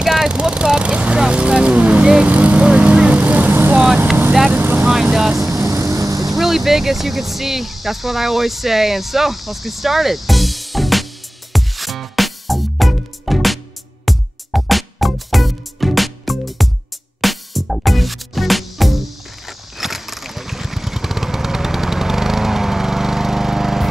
Hey guys, what's up? It's Drop. Today we're Transform Squad that is behind us. It's really big as you can see. That's what I always say. And so, let's get started.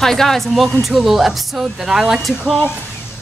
Hi guys, and welcome to a little episode that I like to call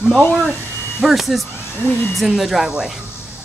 Mower versus Weeds in the Driveway.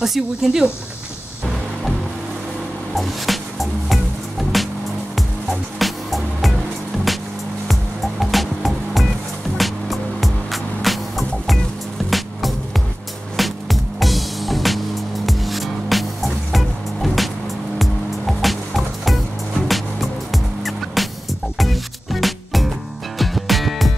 Let's see what we can do.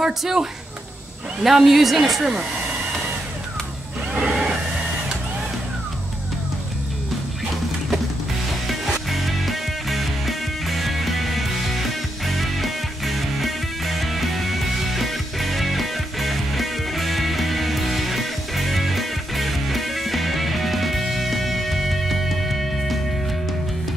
Part two. Now I'm using a trimmer.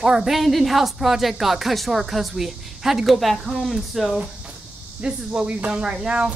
Our abandoned house project got cut short because we had to go back home, and so this is what we've done right now.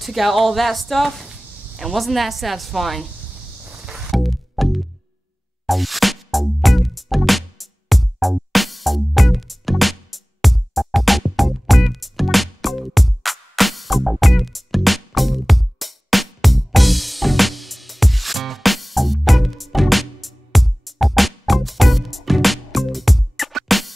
Took out all that stuff, and wasn't that satisfying.